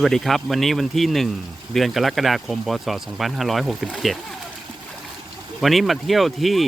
สวัสดีครับ วันนี้วันที่ 1 เดือนกรกฎาคมพศ2567 วันนี้มาเที่ยวที่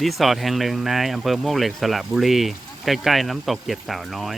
รีสอร์ทแห่งหนึ่งในอำเภอมวกเหล็กสระบุรี ใกล้ๆน้ำตกเกียรติสาวน้อย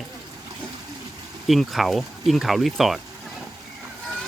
อิงเขาอิงเขารีสอร์ท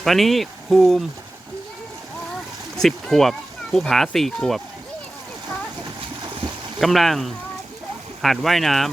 ตอนนี้ภูมิ 10 ขวบผู้ผา 4 ขวบกำลังหัดว่ายน้ำ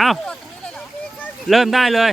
อ้าว เริ่มได้เลย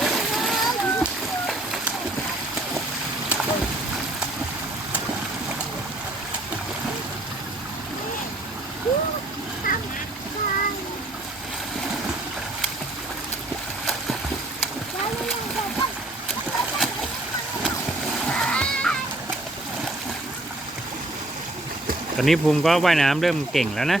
ตอนนี้ภูมิก็ว่ายน้ำเริ่มเก่งแล้วนะ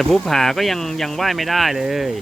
แต่ภูผาก็ยังยังว่ายไม่ได้เลย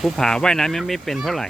ภูผาว่ายน้ำยังไม่เป็นเท่าไหร่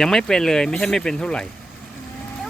ยังไม่เป็นเลยไม่ใช่ไม่เป็นเท่าไหร่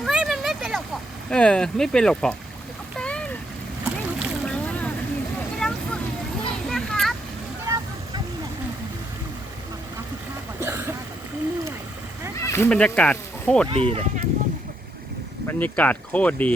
ไม่มันไม่เป็นหรอกพ่อเออ ไม่เป็นหรอกพอเป็นไม่รู้สึกไหมอะที่เราฝึกนี่นะครับที่เราฝึกอันนี้แบบเอาฝึกท่าก่อนเหนื่อยนี่บรรยากาศโคตรดีเลย บรรยากาศโคตรดี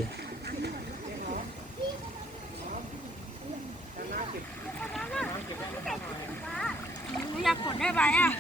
อยากกดได้ไหมอะ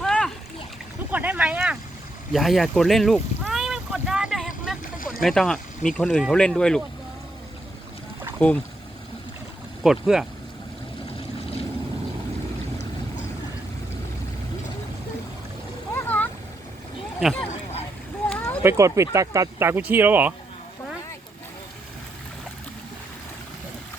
เออลูกกดได้ไหมอะ อย่าอย่ากดเล่นลูก ไม่มันกดได้แต่แม่เคยกดไม่ต้องอะมีคนอื่นเขาเล่นด้วยลูกภูมิกดเพื่อ เนี่ย ไปกดปิดตากาจากุชี่แล้วเหรอ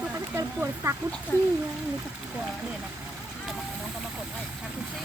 มันก็จะปวดสักมุดที่ไงมันจะปวดเนี่ยนะสักมุดที่สักมุดที่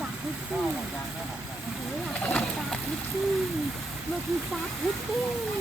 สักมุดที่มันคือสักมุดที่นี่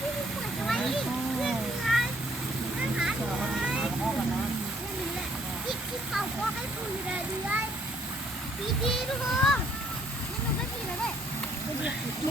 มันปวดอะไรนี่นี่ไงอาหารเลยนี่แหละที่ที่เป่าคอให้คุณเลยด้วยปีดีทุกคนนี่มัก็ดีล้วเลย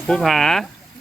ภูผา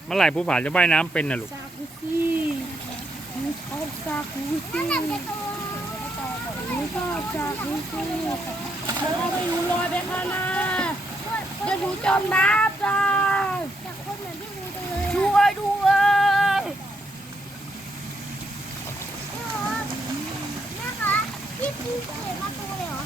เมื่อไหร่ภูผาจะว่ายน้ำเป็นน่ะลูก ซากุซี่มีชอบซากุซี่มีชอบซากุซี่เราไปดูลอยไปข้างหน้าจะดูจมน้ำจ้าช่วยด้วยพี่ปูเกิดมาโตเลยเหรอ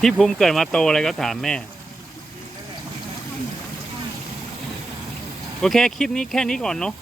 ที่ภูมิเกิดมาโตอะไรก็ถามแม่โอเค คลิปนี้แค่นี้ก่อนเนาะ